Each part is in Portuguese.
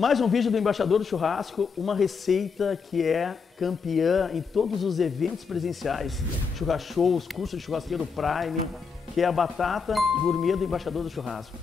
Mais um vídeo do Embaixador do Churrasco, uma receita que é campeã em todos os eventos presenciais, churrascos, curso de churrasqueiro Prime, que é a batata gourmet do Embaixador do Churrasco.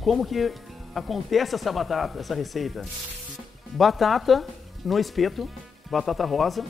Como que acontece essa batata, essa receita? Batata no espeto, batata rosa,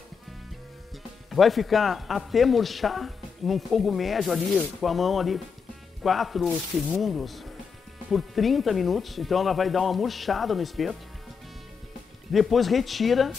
vai ficar até murchar num fogo médio ali, com a mão ali, 4 segundos, por 30 minutos, então ela vai dar uma murchada no espeto. Depois retira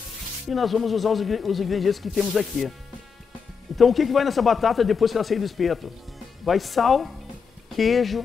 e nós vamos usar os ingredientes que temos aqui. Então o que, que vai nessa batata depois que ela sair do espeto? Vai sal, queijo,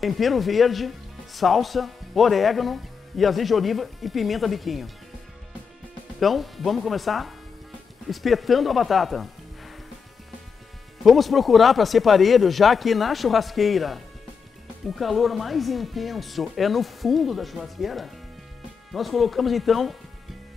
tempero verde, salsa, orégano e azeite de oliva e pimenta biquinho. Então vamos começar espetando a batata. Vamos procurar para ser parelho, já que na churrasqueira o calor mais intenso é no fundo da churrasqueira. Nós colocamos então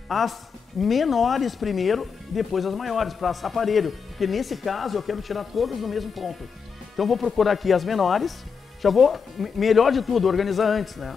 as menores primeiro, depois as maiores, para assar aparelho. Porque nesse caso eu quero tirar todas no mesmo ponto. Então vou procurar aqui as menores. Já vou, melhor de tudo, organizar antes, né?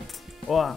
Ó,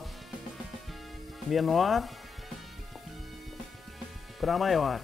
menor para maior.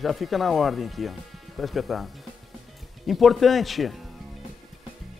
Já fica na ordem aqui, ó, para espetar. Importante,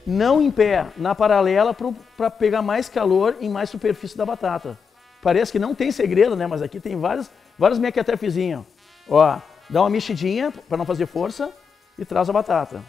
não em pé, na paralela para pegar mais calor em mais superfície da batata. Parece que não tem segredo, né? Mas aqui tem vários, vários mequetrefezinhos. Ó, dá uma mexidinha para não fazer força e traz a batata.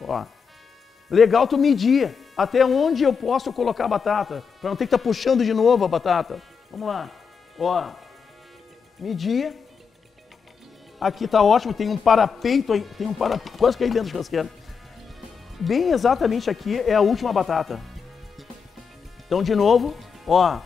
Ó. Legal tu medir até onde eu posso colocar a batata, para não ter que estar tá puxando de novo a batata. Vamos lá. Ó. Medir. Aqui está ótimo, tem um parapeito, tem um para quase que aí dentro do churrasqueiro bem exatamente aqui é a última batata. Então, de novo, ó,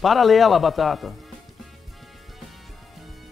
paralela a batata.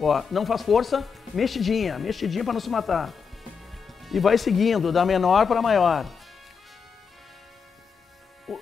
Ó, não faz força, mexidinha, mexidinha para não se matar. E vai seguindo, da menor para maior.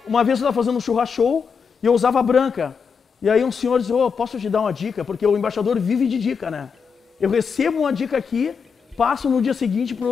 Uma vez eu estava fazendo um churrasco e eu usava branca. E aí um senhor disse, oh, posso te dar uma dica? Porque o embaixador vive de dica, né? Eu recebo uma dica aqui, passo no dia seguinte para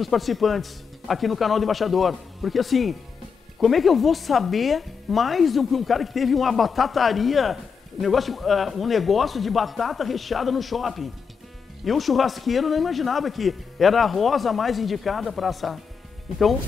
os participantes aqui no canal do Embaixador. Porque assim, como é que eu vou saber mais do que um cara que teve uma batataria, um negócio, uh, um negócio de batata recheada no shopping? Eu, churrasqueiro, não imaginava que era a rosa mais indicada para assar. Então,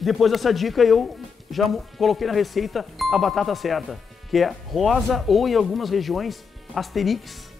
depois dessa dica, eu já coloquei na receita a batata certa, que é rosa ou em algumas regiões asterix.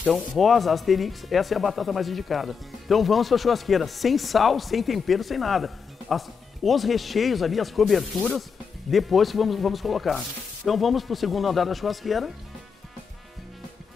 Então, rosa, asterix, essa é a batata mais indicada. Então vamos para a churrasqueira, sem sal, sem tempero, sem nada. As, os recheios ali, as coberturas, depois vamos, vamos colocar. Então vamos para o segundo andar da churrasqueira.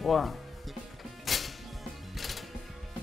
Ó.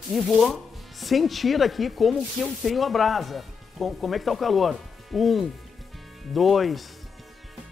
E vou sentir aqui como que eu tenho a brasa, como, como é que está o calor. Um, dois,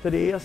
três,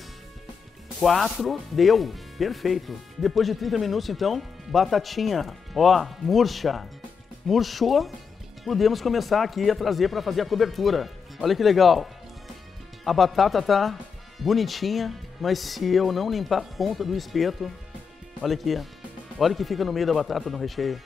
quatro, deu, perfeito. Depois de 30 minutos, então, batatinha, ó, murcha. Murchou, podemos começar aqui a trazer para fazer a cobertura. Olha que legal. A batata tá bonitinha, mas se eu não limpar a ponta do espeto, olha aqui, olha que fica no meio da batata no recheio.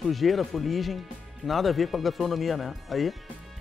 Sujeira, fuligem, nada a ver com a gastronomia, né? Aí,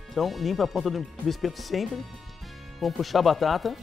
então limpa a ponta do, do espeto sempre. Vamos puxar a batata.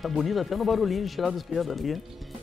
Tá bonito até no barulhinho de tirar do espeto ali.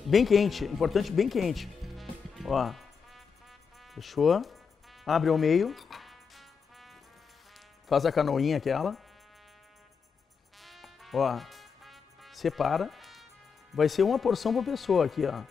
Bem quente, importante, bem quente. Ó, fechou. Abre ao meio. Faz a canoinha aquela. Ó, separa. Vai ser uma porção por pessoa aqui, ó.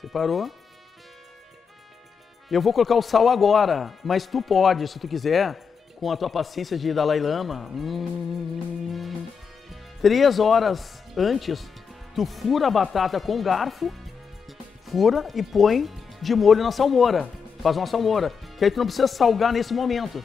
Separou. Eu vou colocar o sal agora, mas tu pode, se tu quiser, com a tua paciência de Dalai Lama. Hum, Três horas antes, tu fura a batata com garfo, fura e põe de molho na salmoura. Faz uma salmoura. Que aí tu não precisa salgar nesse momento.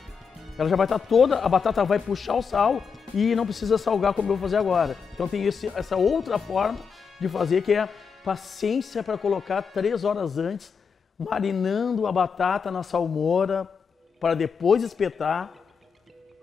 Ela já vai estar toda, a batata vai puxar o sal e não precisa salgar como eu vou fazer agora. Então tem esse, essa outra forma de fazer que é paciência para colocar três horas antes, marinando a batata na salmoura para depois espetar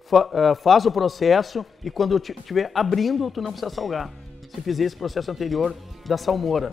fa, uh, faz o processo e quando estiver abrindo, tu não precisa salgar. Se fizer esse processo anterior da salmoura.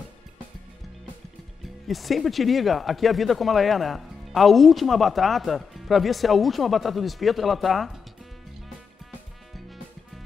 E sempre te liga, aqui é a vida como ela é, né? A última batata, para ver se a última batata do espeto, ela tá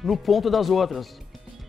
no ponto das outras.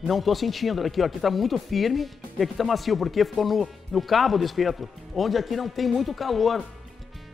Não tô sentindo. Aqui, ó, aqui tá muito firme e aqui tá macio, porque ficou no, no cabo do espeto, onde aqui não tem muito calor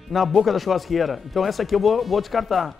na boca da churrasqueira. Então essa aqui eu vou, vou descartar.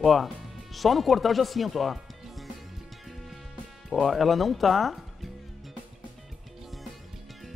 Ó, só no cortar eu já sinto, ó. Ó, ela não tá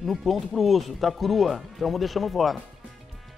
no ponto para o uso, tá crua, então vamos deixando fora.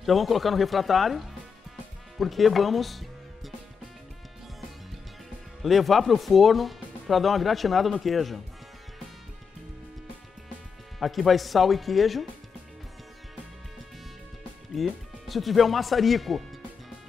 Já vamos colocar no refratário, porque vamos levar para o forno para dar uma gratinada no queijo. Aqui vai sal e queijo. E se tiver um maçarico,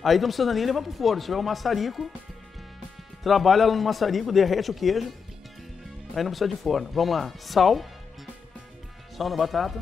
aí não precisa nem levar para o forno. Se tiver um maçarico, trabalha no maçarico, derrete o queijo. Aí não precisa de forno. Vamos lá. Sal. Sal na batata.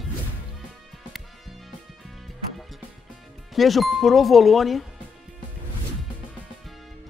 Queijo provolone.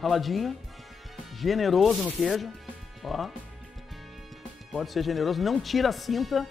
Raladinho. Generoso no queijo. Ó. Pode ser generoso. Não tira a cinta.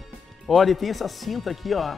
Olha, tem essa cinta aqui, ó.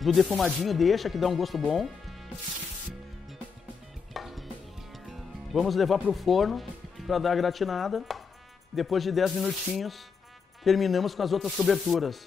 Do defumadinho, deixa que dá um gosto bom. Vamos levar para o forno para dar a gratinada. Depois de 10 minutinhos, terminamos com as outras coberturas.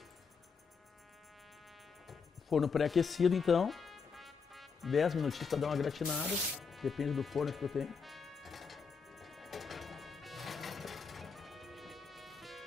Forno pré-aquecido, então. 10 minutinhos para dar uma gratinada. Depende do forno que eu tenho.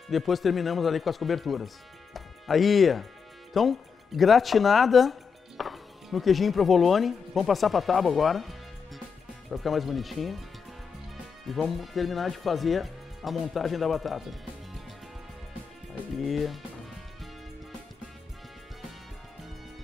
Depois terminamos ali com as coberturas. Aí, então, gratinada no queijinho provolone. Vamos passar para a tábua agora, para ficar mais bonitinho. E vamos terminar de fazer a montagem da batata. Aí.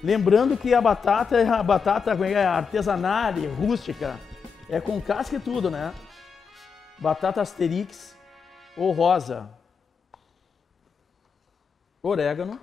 Lembrando que a batata é a batata é artesanal, rústica, é com casca e tudo, né? Batata asterix ou rosa. Orégano.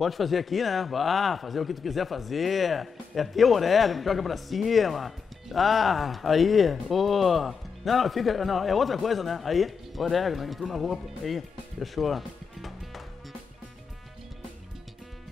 Pode fazer aqui, né? Vá, fazer o que tu quiser fazer. É teu orégano, joga pra cima. Ah, aí, ô. Oh. Não, fica. Não, é outra coisa, né? Aí, orégano, entrou na roupa. Aí, fechou.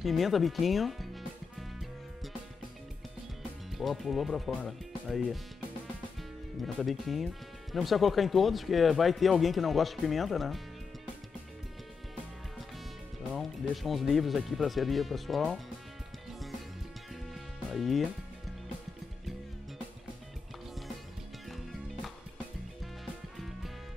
Pimenta biquinho. Ó, pulou pra fora. Aí. Pimenta biquinho. Não precisa colocar em todos, porque vai ter alguém que não gosta de pimenta, né? Deixa uns livros aqui para servir o pessoal. Aí.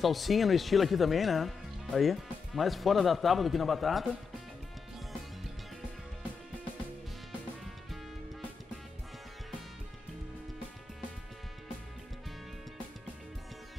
Salsinha no estilo aqui também, né? Aí, mais fora da tábua do que na batata.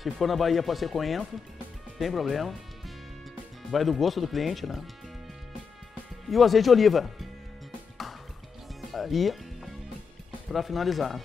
Se for na Bahia pode ser coentro, tem problema. Vai do gosto do cliente, né? E o azeite de oliva. Aí, para finalizar.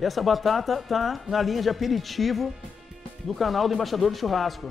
Essa batata tá na linha de aperitivo do canal do Embaixador do Churrasco.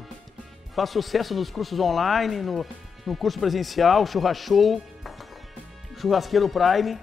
Faz sucesso nos cursos online, no, no curso presencial, Churrashow, Churrasqueiro Prime.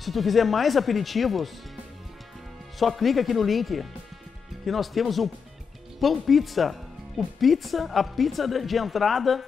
Se tu quiser mais aperitivos, só clica aqui no link que nós temos o pão pizza, o pizza, a pizza de entrada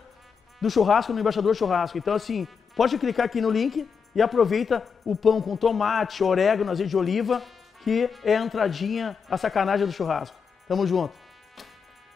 do churrasco no Embaixador Churrasco. Então assim, pode clicar aqui no link e aproveita o pão com tomate, orégano, azeite de oliva, que é a entradinha, a sacanagem do churrasco. Tamo junto.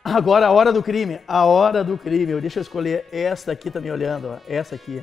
Agora a hora do crime. A hora do crime. Deixa eu escolher esta aqui, tá me olhando, ó. Essa aqui.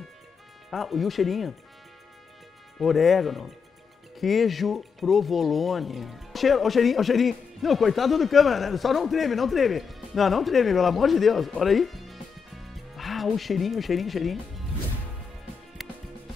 Ah, e o cheirinho? Orégano. Queijo provolone. O cheirinho, o cheirinho. Não, coitado do câmera, né? Só não treme, não treme. Não, não treme, pelo amor de Deus. Olha aí. Ah, o cheirinho, o cheirinho, o cheirinho.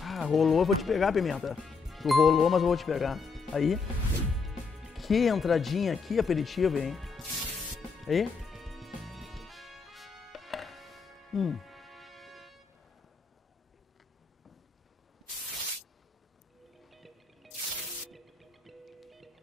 Ah, rolou, vou te pegar, Pimenta. Tu rolou, mas eu vou te pegar. Aí. Que entradinha, que aperitivo, hein? Aí. Hum.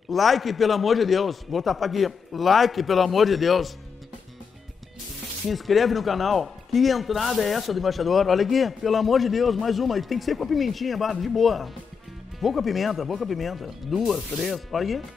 Like, pelo amor de Deus. Vou tapar aqui. Like, pelo amor de Deus. Se inscreve no canal. Que entrada é essa do embaixador? Olha aqui, pelo amor de Deus, mais uma. Tem que ser com a pimentinha, de boa. Vou com a pimenta, vou com a pimenta. Duas, três, olha aqui.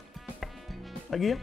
Aqui.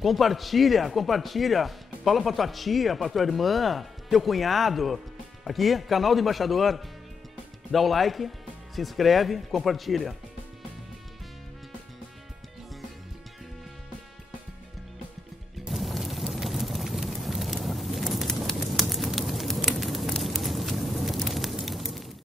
Compartilha, compartilha. Fala pra tua tia, pra tua irmã, teu cunhado. Aqui, canal do embaixador. Dá o like, se inscreve, compartilha.